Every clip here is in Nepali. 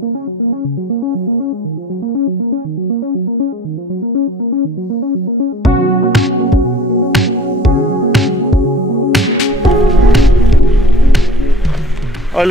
अहिले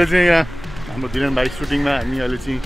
चाहिँ यहाँ हाम्रो धिरेन भाइ सुटिङमा हामी अहिले चाहिँ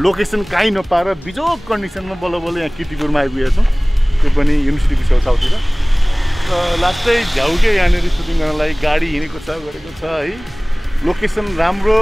लोकेसन काहीँ नपाएर बिजोग कन्डिसनमा बल्ल बल्ल यहाँ किर्तिपुरमा आइपुगेका छौँ। त्यो पनि युनिभर्सिटीको छेउछाउतिर र लास्टै झ्याउके यहाँनिर सुटिङ गर्नलाई गाडी हिँडेको छ गरेको छ है। लोकेसन राम्रो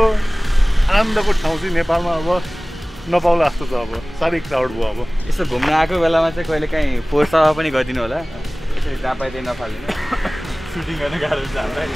आनन्दको ठाउँ चाहिँ नेपालमा अब नपाउला जस्तो छ अब। साह्रै क्राउड भयो अब। यसो घुम्न आएको बेलामा चाहिँ कहिले काहीँ फोहोर सफा पनि गरिदिनु होला। यसरी जहाँ पाइँदै नफालिनु सुटिङ गर्न गाह्रो हुन्छ हामीलाई।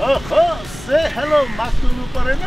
ओहो से हेलो मास्क लगाउनु परेन।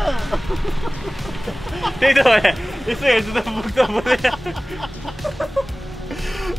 त्यही त यसो हेर्छु त मुख त बोले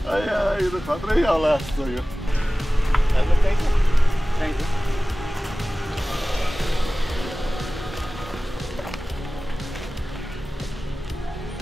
आया, यो त खत्रै होला जस्तो यो। थ्याङ्क यू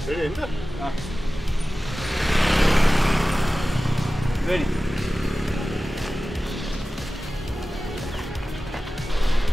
फेरि होइन त रेडी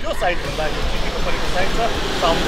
यो साइडभन्दा यो टिभीको परेको साइड छ साउन्ड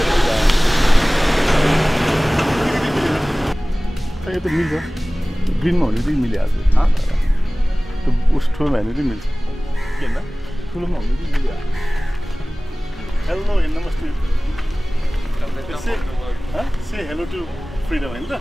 यो त मिल्छ ग्रिनमा हुने चाहिँ मिलिहाल्छ त्यो उस ठुलोमा हेर्नु चाहिँ मिल्छ के भन्दा ठुलोमा हुनु हेलो एन्ड नमस्ते से हेलो टु फ्रिडम होइन त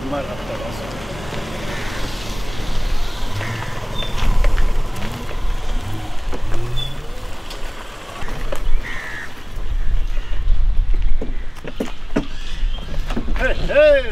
घुमाएर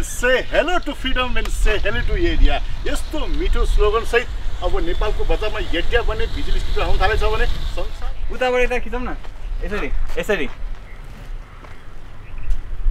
say hello to freedom and say hello to area यस्तो मिठो स्लोगन सहित अब नेपालको बजारमा एडिया बन्ने बिजुली स्कुटर आउनु थालेछ भने संसार उताबाट यता खिचौँ न। यसरी यसरी।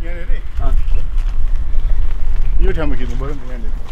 यहाँनिर। यो ठाउँमा खिच्नु पऱ्यो नि यहाँनिर।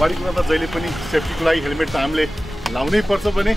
सवारी कुरामा जहिले पनि सेफ्टीको लागि हेलमेट त हामीले लाउनै पर्छ भने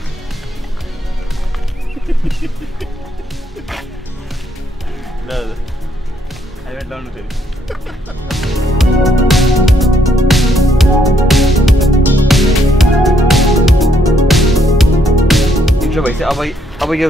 ल। हेलमेट लाउनु फेरि। इन्ट्रो भइसक्यो अब अब यो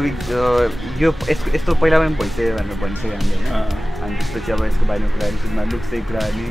यो यसको यस्तो पहिला पनि भइसक्यो भनेर भनिसक्यो हामीले होइन। अनि त्यसपछि अब यसको बारेमा कुराहरू सुरुमा लुक्सै कुरा गर्ने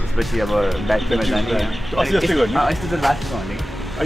त्यसपछि अब ब्याट्रीमा जाने यस्तो त लास्टमा भने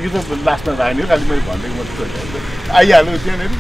यो त लास्टमा राख्ने हो खालि मैले भनिदिएको मात्रै हो नि। आइहाल्यो त्यहाँनिर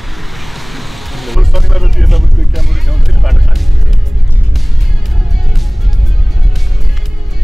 शनिबार त्यो क्यामेरा बाटो खाली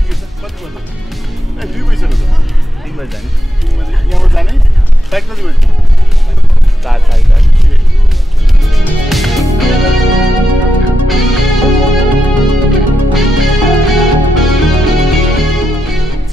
के छ? कति बज्यो? ए, दुई बजीसक्यो त तिन बजी जाने तिन बजी यहाँबाट जाने साइड कति बजी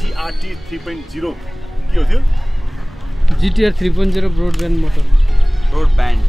जिआरटी थ्री पोइन्ट जिरो के हो त्यो GTR three point zero broadband motor road band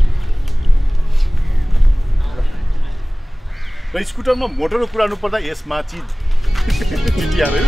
र स्कुटरमा मोटरको कुरानु पर्दा यसमा चिज जिटिआर होइन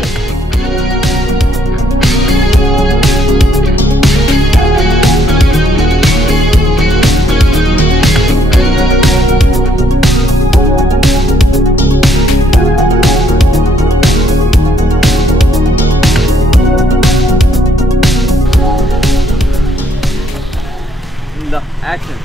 ल एक्सन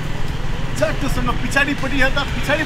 चट्टोसँग पछाडिपट्टि हेर्दा पछाडि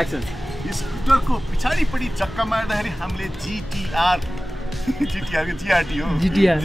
एक्सन स्कुटरको पछाडिपट्टि चक्का मार्दाखेरि हामीले जिटिआर जिटिआरको जिआरटी हो। जिटिआर।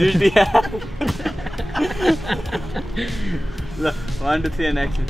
ल one two three and action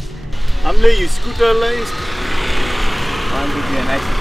हामीले स्कुटरलाई one two three and action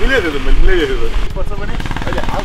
मिलाइदियो त मैले मिलाइदिएको भने अहिले हाल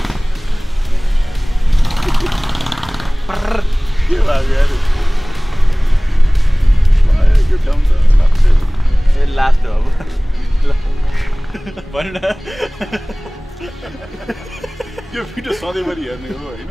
के भयो यार भयो यो ठाउँ त लाग्छ ए लास्ट हो अब ल भन्नु न यो भिडियो सधैँभरि हेर्ने हो होइन?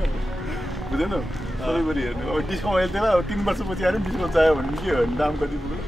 बुझेन? सधैँभरि हेर्ने अब डिस्काउन्ट त्यसलाई अब तिन वर्षपछि आएर डिस्काउन्ट चाहियो भने के हो भने दाम कति पुग्यो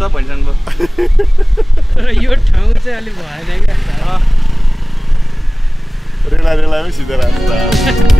सब भनिसक्नु भयो तर यो ठाउँ चाहिँ अलिक भएन क्या। रेला रेलामै सिधै राम्रो